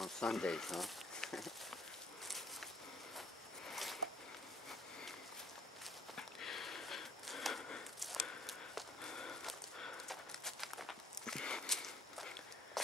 On Sundays, huh?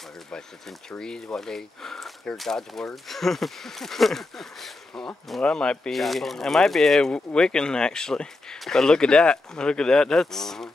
Well, everybody sits in trees while they hear God's word. huh? Well, that might be Chapel in the that might be a Wiccan actually. But look at that. Look at that. That's Uh-huh.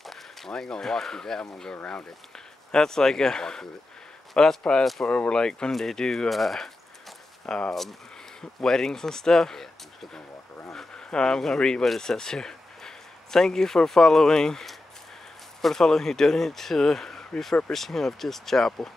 Well, I ain't gonna walk through that. I'm gonna go around it. that's like a gonna walk through it. well, that's probably for like when they do uh, um, weddings and stuff. Yeah, I'm still gonna walk around. Uh, I'm gonna read what it says here. Thank you for following for the following who donated to the refurbishing of this chapel.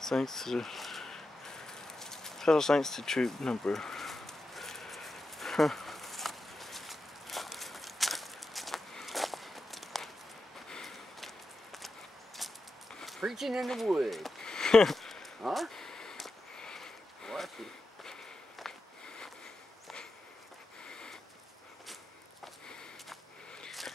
Thanks to special thanks to troop number. Huh. Preaching in the wood. huh? What?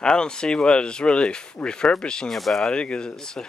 I don't see what is really refurbishing about it because it's uh,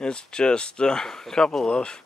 it's just uh, a couple of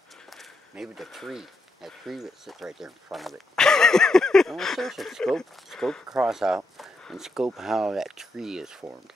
Maybe the tree. That tree that sits right there in front of it. no, seriously, scope, scope across out and scope how that tree is formed.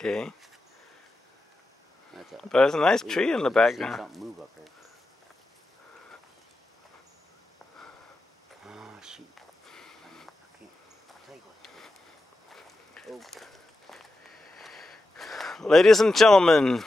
Okay, That's a, but there's a nice tree in the background. Something move up there. Oh ah, shoot! I can't. I'll tell you what. Oh, Ladies and gentlemen,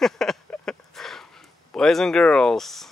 boys and girls.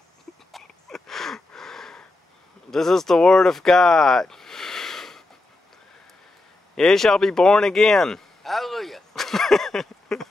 This is the word of God. Ye shall be born again. Hallelujah.